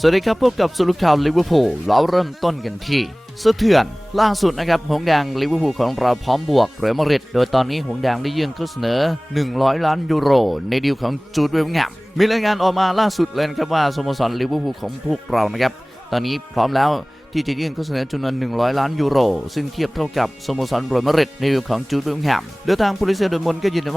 สวัสดีครับพบกับสุรุข่าวลิเวอร์พูลเราเริ่มต้นกันที่สะเทือนล่าสุดนะครับหงแดงลิเวอร์พูลของเราพร้อมบวกเรอัลมาดริดโดยตอนนี้หงแดงได้ยื่นข้อเสนอ 100 ล้านยูโร ในดีลของจูดเวลแงมมีรายงานออกมาล่าสุดเลยนะครับว่าสโมสรลิเวอร์พูลของพวกเรานะครับตอนนี้พร้อมแล้ว ที่จะยื่นข้อเสนอจำนวน 100 ล้านยูโร ซึ่งเทียบเท่ากับสโมสรเรอัลมาดริดในดีลของจูดเวลแงมโดยทางผู้ลิเซียดมนก็ยืนยัน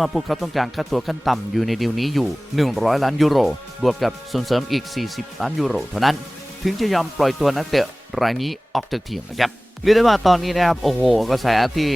ว่าพวกเขาต้องการค่าตัวขั้นต่ำอยู่ในดีลนี้อยู่ 100 ล้านยูโร บวกกับส่วนเสริมอีก 40 ล้านยูโรเท่านั้น ถึงจะยอมปล่อยตัวนักเตะรายนี้ออกจากทีมนะครับเรียกได้ว่าตอนนี้นะครับ โอ้โห กระแสที่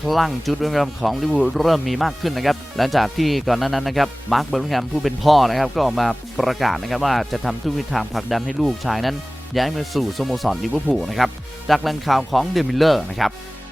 คลั่งจุดเรื่องของลิเวอร์พูลเริ่มมีมากขึ้นนะครับ หลังจากที่ก่อนหน้านั้นนะครับ มาร์คเบอร์ลิงแฮมผู้เป็นพ่อนะครับ ก็ออกมาประกาศนะครับว่าจะทำทุกวิถีทางผลักดันให้ลูกชายนั้น ย้ายมาสู่สโมสรลิเวอร์พูลนะครับจากแหล่งข่าวของเดมิลเลอร์นะครับ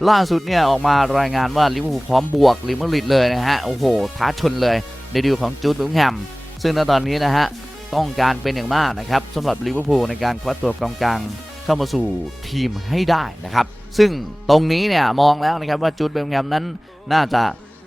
ล่าสุดเนี่ยออกมารายงานว่าลิเวอร์พูลพร้อมบวกลิเวอร์พูลเลยนะฮะโอ้โหท้าชนเลยในดีลของจูดบลลิงแฮมซึ่งณตอนนี้นะฮะต้องการเป็นอย่างมากนะครับสำหรับลิเวอร์พูลในการคว้าตัวกองกลางเข้ามาสู่ทีมให้ได้นะครับซึ่งตรงนี้เนี่ยมองแล้วนะครับว่าจูดเบลแงมนั้นน่าจะ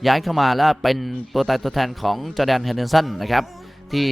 ย้ายเข้ามาแล้วเป็นตัวตายตัวแทนของจอแดนเฮนเดอร์สันนะครับ ที่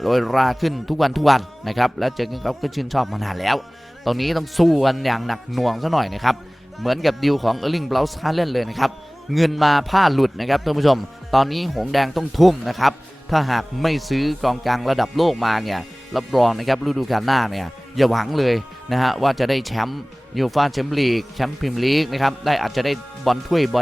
โรยราขึ้นทุกวันทุกวันนะครับและเจอกันเขาก็ชื่นชอบมานานแล้วตรงนี้ต้องสู้กันอย่างหนักหน่วงซะหน่อยนะครับเหมือนกับดีลของเออร์ลิงเบลส์ฮาเล่นเลยนะครับเงินมาผ้าหลุดนะครับท่านผู้ชม ตอนนี้หงแดงต้องทุ่มนะครับถ้าหากไม่ซื้อกองกลางระดับโลกมาเนี่ยรับรองนะครับฤดูกาลหน้าเนี่ยอย่าหวังเลยนะฮะว่าจะได้แชมป์ยูฟ่าแชมเปี้ยนลีกแชมป์พรีเมียร์ลีกนะครับได้อาจจะได้บอลถ้วยใบ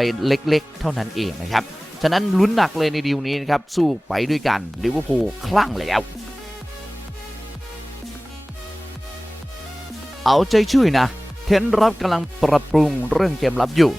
เล็ก ๆ เท่านั้นเองนะครับ ฉะนั้นลุ้นหนักเลยในดีลนี้นะครับ สู้ไปด้วยกันลิเวอร์พูลคลั่งแล้วเอาใจช่วยนะ เทนรับกำลังปรับปรุงเรื่องเกมรับอยู่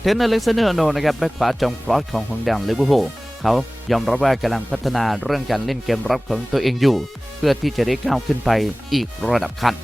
เทนอเล็กซานเดอร์โนนะครับแบ็คขวาจอมคลอสของหงแดงลิเวอร์พูลเขายอมรับว่ากำลังพัฒนาเรื่องการเล่นเกมรับของตัวเองอยู่ เพื่อที่จะได้ก้าวขึ้นไปอีกระดับขั้น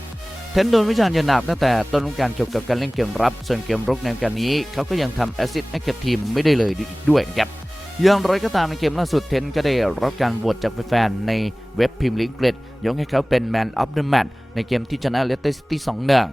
เทนโดนวิจารณ์อย่างหนักตั้งแต่ต้นฤดูกาลเกี่ยวกับการเล่นเกมรับ ส่วนเกมรุกในการนี้ เขาก็ยังทำแอสซิสต์ให้กับทีมไม่ได้เลยอีกด้วยนะครับ อย่างไรก็ตามในเกมล่าสุดเทนก็ได้รับการโหวตจากแฟนๆในเว็บพิมพ์ลิงเกรดยกให้เขาเป็นแมนออฟเดอะแมตในเกมที่ชนะเลสเตอร์ซิตี้สองหนึ่ง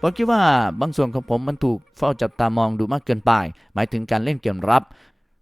ผมคิดว่าบางส่วนของผมมันถูกเฝ้าจับตามองดูมากเกินไป หมายถึงการเล่นเกมรับ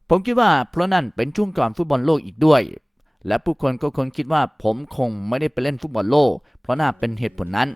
ผมคิดว่าเพราะนั่นเป็นช่วงก่อนฟุตบอลโลกอีกด้วย และผู้คนก็คงคิดว่าผมคงไม่ได้ไปเล่นฟุตบอลโลก เพราะน่าเป็นเหตุผลนั้น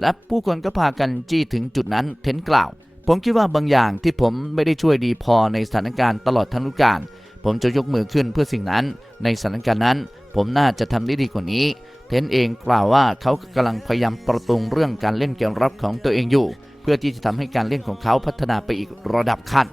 และผู้คนก็พากันจี้ถึงจุดนั้นเทนกล่าว ผมคิดว่าบางอย่างที่ผมไม่ได้ช่วยดีพอในสถานการณ์ตลอดทั้งฤดูกาล ผมจะยกมือขึ้นเพื่อสิ่งนั้น ในสถานการณ์นั้น ผมน่าจะทำได้ดีกว่านี้ เทนเองกล่าวว่าเขากำลังพยายามปรับปรุงเรื่องการเล่นเกมรับของตัวเองอยู่ เพื่อที่จะทำให้การเล่นของเขาพัฒนาไปอีกระดับขั้น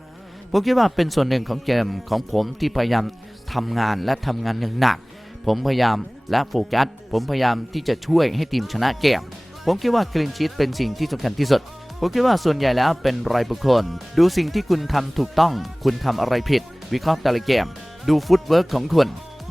ผมคิดว่าเป็นส่วนหนึ่งของเกมของผมที่พยายามทำงานและทำงานอย่างหนัก ผมพยายามและโฟกัสผมพยายามที่จะช่วยให้ทีมชนะเกม ผมคิดว่าคลีนชีตเป็นสิ่งที่สำคัญที่สุดผมคิดว่าส่วนใหญ่แล้วเป็นรายบุคคล ดูสิ่งที่คุณทำถูกต้อง คุณทำอะไรผิด วิเคราะห์แต่ละเกม ดูฟุตเวิร์กของคุณ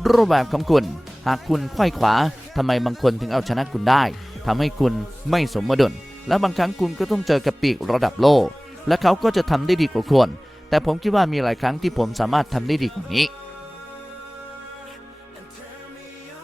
รูปแบบของคุณ หากคุณไขว้ขวาทำไมบางคนถึงเอาชนะคุณได้ ทำให้คุณไม่สมดุล และบางครั้งคุณก็ต้องเจอกับปีกระดับโลก และเขาก็จะทำได้ดีกว่าคุณแต่ผมคิดว่ามีหลายครั้งที่ผมสามารถทำได้ดีกว่านี้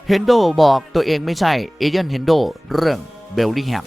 เฮนโดบอกตัวเองไม่ใช่เอเจนต์เฮนโดเรื่องเบลลิงแฮม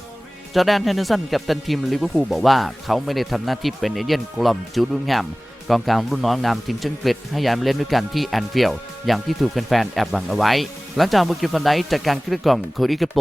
จอแดนเฮนเดอร์สันกับตันทีมลิเวอร์พูลบอกว่าเขาไม่ได้ทำหน้าที่เป็นเอเจนต์กล่อมจูดวิงแฮม กองกลางรุ่นน้องนำทีมเชงกฤษให้ย้ายมาเล่นด้วยกันที่แอนฟิลด์อย่างที่ถูกแฟนๆแอบบังเอาไว้ หลังจากบุกิฟันไดจากการเกลี้ยกล่อมโคดิกโป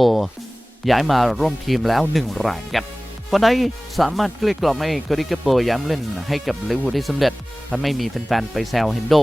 ย้ายมาร่วมทีมแล้วหนึ่งรายครับฟันไดสามารถเกลี้ยกล่อมให้โคดิกโปย้ายมาเล่นให้กับลิเวอร์พูลได้สำเร็จทำให้มีแฟนๆไปแซวเฮนโด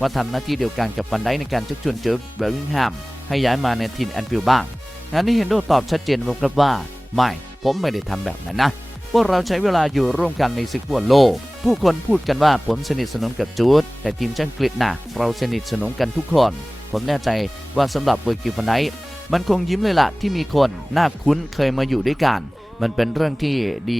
ว่าทำหน้าที่เดียวกันกับฟันไดในการชักชวนเจอเบลลิงแฮมให้ย้ายมาในทีมแอนฟิลด์บ้างงานนี้เฮนโดตอบชัดเจนครับว่าไม่ผมไม่ได้ทำแบบนั้นนะ พวกเราใช้เวลาอยู่ร่วมกันในศึกฟุตบอลโลก ผู้คนพูดกันว่าผมสนิทสนมกับจูดแต่ทีมชาติอังกฤษนะเราสนิทสนมกันทุกคน ผมแน่ใจว่าสำหรับเวอร์กิฟนไนท์มันคงยิ้มเลยละที่มีคนน่าคุ้นเคยมาอยู่ด้วยกัน มันเป็นเรื่องที่ดี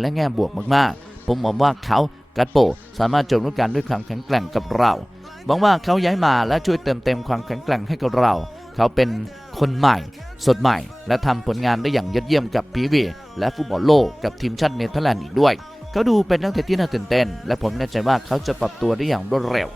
และแง่บวกมากๆ ผมหวังว่าเขากัตโปสามารถจบฤดูกาลด้วยความแข็งแกร่งกับเราหวังว่าเขาย้ายมาและช่วยเติมเต็มความแข็งแกร่งให้กับเรา เขาเป็น คนใหม่ สดใหม่ และทำผลงานได้อย่างยอดเยี่ยมกับพีวีและฟุตบอลโลกกับทีมชาติเนเธอร์แลนด์อีกด้วย เขาดูเป็นนักเตะที่น่าตื่นเต้น และผมแน่ใจว่าเขาจะปรับตัวได้อย่างรวดเร็ว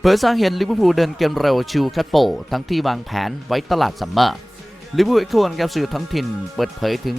เผยสาเหตุลิเวอร์พูลเดินเกมเร็วชิวคัตโป ทั้งที่วางแผนไว้ตลาดซัมเมอร์ลิเวอร์พูลเอ็กโคนกับสื่อท้องถิ่น เปิดเผยถึง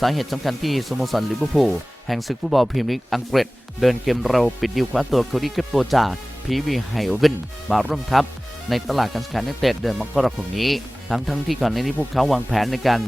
สาเหตุสำคัญที่สโมสรลิเวอร์พูลแห่งศึกฟุตบอลพรีเมียร์ลีกอังกฤษ เดินเกมเร็วปิดดิวคว้าตัวโคดี้คัตโปจากพีวีไฮโอเวนมาร่วมทัพ ในตลาดการซื้อขายนักเตะเดือนมกราคมนี้ ทั้งทั้งที่ก่อนหน้านี้พวกเขาวางแผนในการ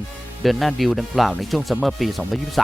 เดินหน้าดีลดังกล่าวในช่วงซัมเมอร์ปี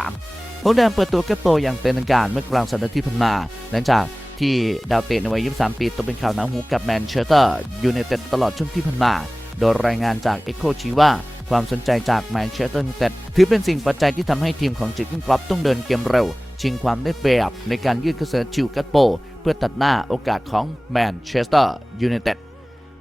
2023โฮงแดงเปิดตัวแกปโปอย่างเป็นทางการเมื่อกลางสัปดาห์ที่ผ่านมา หลังจากที่ดาวเตะในวัย 23 ปีตกเป็นข่าวหนาหูกับแมนเชสเตอร์ยูไนเต็ดตลอดช่วงที่ผ่านมา โดยรายงานจากเอ็กโคชี้ว่าความสนใจจากแมนเชสเตอร์ยูไนเต็ดถือเป็นสิ่งปัจจัยที่ทำให้ทีมของจิกกินกรอบต้องเดินเกมเร็ว ชิงความได้เปรียบในการยืดกระเสนชิวกัตโป เพื่อตัดหน้าโอกาสของแมนเชสเตอร์ยูไนเต็ด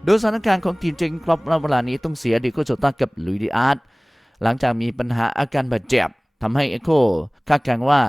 โดยสถานการณ์ของทีมจิกรอบณเวลานี้ต้องเสียดิโกโจต้ากับลุยดิอาร์ตหลังจากมีปัญหาอาการบาดเจ็บทำให้เอโคคาดการณ์ว่า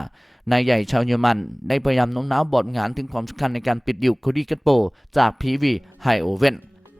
นายใหญ่ชาวเยอรมัน ได้พยายามโน้มน้าวบอร์ดงานถึงความสำคัญในการปิดดิวโคดี้กัตโป จากพีวีไฮโอเวน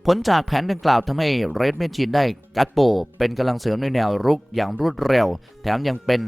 ผลจากแผนดังกล่าวทำให้เรดเมจินได้กัตโป เป็นกำลังเสริมในแนวรุกอย่างรวดเร็ว แถมยังเป็น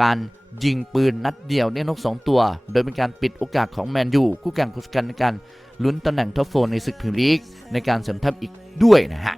การยิงปืนนัดเดียวได้นก 2 ตัว โดยเป็นการปิดโอกาสของแมนยูคู่แข่งคู่กันในการ ลุ้นตำแหน่งท็อปโฟในศึกพรีเมียร์ลีกในการเสริมทัพอีกด้วยนะฮะ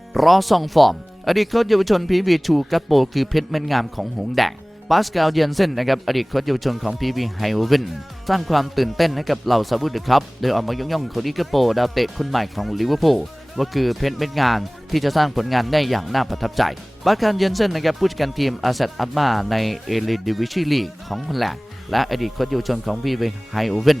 รอส่องฟอร์ม อดีตโค้ชเยาวชนพีวีชูกัปโปคือเพชรเม็ดงามของหงแดงปาสกาลเยนเซนนะครับอดีตโค้ชเยาวชนของพีวีไฮโอเวนสร้างความตื่นเต้นให้กับเหล่าซาบุดครับโดยออกมายกย่องโคดี้กัปโปดาวเตะคนใหม่ของลิเวอร์พูล ว่าคือเพชรเม็ดงานที่จะสร้างผลงานได้อย่างน่าประทับใจปาสกาลเยนเซนนะครับผู้จัดการทีมอาเซตอัตมาในเอลิดิวิชิลีของฮอลแลนด์และอดีตโค้ชเยาวชนของพีเวีไฮโอเวน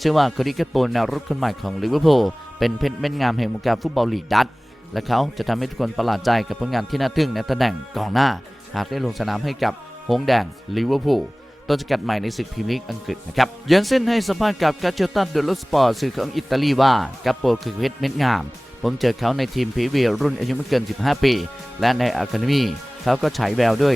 ชื่อว่าโคดี้กัปโปแนวรุกคนใหม่ของลิเวอร์พูลเป็นเพชรเม็ดงามแห่งวงการฟุตบอลลีกดัตและเขาจะทำให้ทุกคนประหลาดใจกับผลงานที่น่าทึ่งในตำแหน่งกองหน้า หากได้ลงสนามให้กับหงแดงลิเวอร์พูลต้นสกัดใหม่ในศึกพรีเมียร์ลีกอังกฤษนะครับเยนเซนให้สัมภาษณ์กับกาเชตันเดลสปอร์ตสื่อของอิตาลีว่ากัปโปคือเพชรเม็ดงาม ผมเจอเขาในทีมพีวีรุ่นอายุไม่เกิน 15 ปี และในอะคาเดมีเขาก็ฉายแววด้วย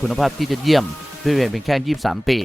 คุณภาพที่ยอดเยี่ยม ด้วยวัยเพียงแค่ 23 ปี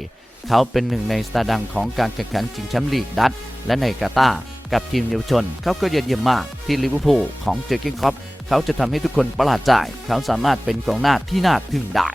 เขาเป็นหนึ่งในสตาร์ดังของการแข่งขันชิงแชมป์ลีกดัตและในกาตาร์กับทีมเยาวชน เขาก็ยอดเยี่ยมมากที่ลิเวอร์พูลของเจอร์เกนคอปเขาจะทำให้ทุกคนประหลาดใจ เขาสามารถเป็นกองหน้าที่น่าทึ่งได้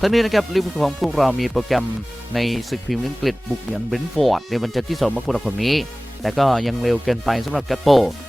ทั้งนี้นะครับลิเวอร์พูลของพวกเรามีโปรแกรมในศึกพรีเมียร์ลีกอังกฤษบุกเยือนเบรนท์ฟอร์ดในวันจันทร์ที่2มกราคมนี้ แต่ก็ยังเร็วเกินไปสำหรับกัปโป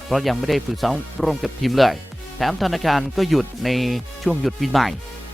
เพราะยังไม่ได้ฝึกซ้อมร่วมกับทีมเลย แถมธนาคารก็หยุดในช่วงหยุดปีใหม่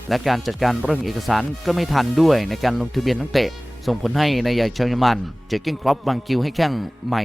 และการจัดการเรื่องเอกสารก็ไม่ทันด้วยในการลงทะเบียนนักเตะ ส่งผลให้นายใหญ่ชาวเยอรมันเจอร์เก้นครอปวางคิวให้แข้งใหม่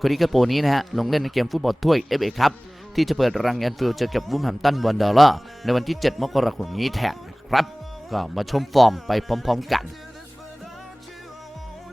คดิกาโปนี้นะฮะลงเล่นในเกมฟุตบอลถ้วย FA ครับที่จะเปิดรังแอนฟิลด์เจอกับวูมแฮมตันวันเดอร์ในวันที่ 7 มกราคมนี้แทนครับ ก็มาชมฟอร์มไปพร้อมๆกัน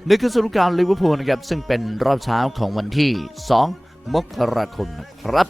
นี่คือสรุปการลิเวอร์พูลนะครับ ซึ่งเป็นรอบเช้าของวันที่ 2 มกราคมนะครับ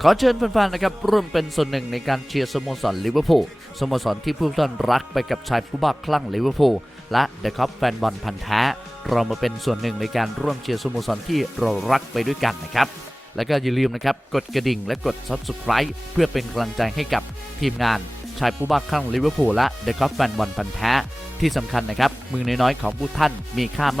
ขอเชิญแฟนๆนะครับร่วมเป็นส่วนหนึ่งในการเชียร์สโมสรลิเวอร์พูลสโมสรที่ผู้ท่านรักไปกับชายผู้บ้าคลั่งลิเวอร์พูลและเดอะคัพแฟนบอลพันธ์แท้เรามาเป็นส่วนหนึ่งในการร่วมเชียร์สโมสรที่เรารักไปด้วยกันนะครับแล้วก็อย่าลืมนะครับกดกระดิ่งและกด Subscribe เพื่อเป็นกำลังใจให้กับทีมงานชายผู้บ้าคลั่งลิเวอร์พูลและเดอะคัพแฟนบอลพันธ์แท้ที่สำคัญนะครับมือน้อยๆของผู้ท่านมีค่าม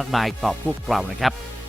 ากมายต่อพวกเรานะครับ